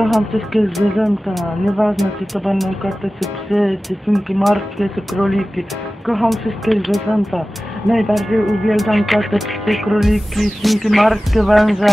Kocham wszystkie zwierzęta, nieważne czy to będą koty, czy psy, czy świnki morskie, czy króliki. Kocham wszystkie zwierzęta. Najbardziej uwielbiam koty, psy, króliki, świnki morskie, węże,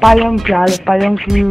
pająki, ale pająki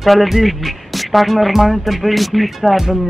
w telewizji. Tak normalnie to by ich nie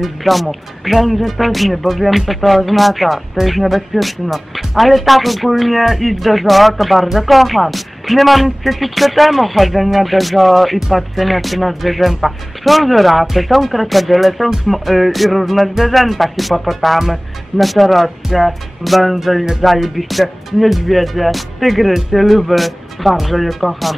w domu. Węże też nie, bo wiem co to oznacza. To jest niebezpieczne. Ale tak ogólnie iść do zoo to bardzo kocham. Nie mam nic przeciwko temu chodzenia do zoo i patrzenia się na zwierzęta. Są żyrafy, są krokodyle, są y, i różne zwierzęta, hipopotamy, nosorożce, węże zajebiście, niedźwiedzie, tygrysy, lwy. Bardzo je kocham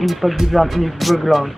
i podziwiam ich wygląd,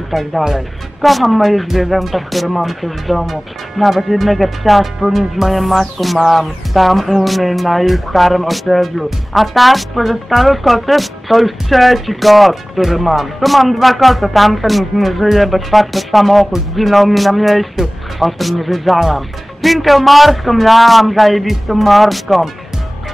i tak dalej. Kocham moje zwierzęta, które mam tu w domu. Nawet jednego psa wspólnie z moją matką mam. Tam u niej na jej starym osiedlu. A tak pozostałe koty to już trzeci kot, który mam. Tu mam dwa koty, tamten już nie żyje, bo czwarty samochód zginął mi na miejscu. O tym nie wiedziałam. Świnkę morską miałam, zajebistą morską.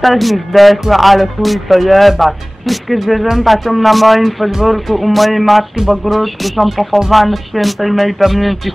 Też mi zdechła, ale chuj to jebać. Wszystkie zwierzęta są na moim podwórku u mojej matki w ogródku, są pochowane w świętej mej pamięci.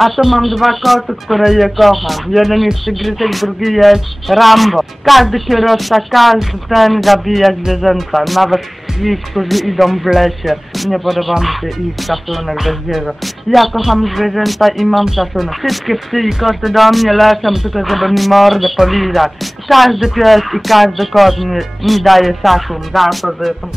A tu mam dwa koty, które je kocham. Jeden jest tygrysek, drugi jest Rambo. Każdy kierowca, każdy ten zabija zwierzęta, nawet ci, którzy idą w lesie. Nie podoba mi się ich szacunek do zwierząt. Ja kocham zwierzęta i mam szacunek. Wszystkie psy i koty do mnie lecą, tylko żeby mi mordę polizać. Każdy pies i każdy kot mi, mi daje szacun za to, że jestem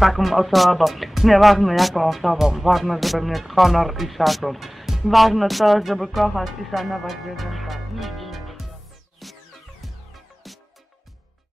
taką osobą. Nieważne jaką osobą, ważne, żeby mieć honor i szacun. Ważne to, żeby kochać i szanować zwierzęta.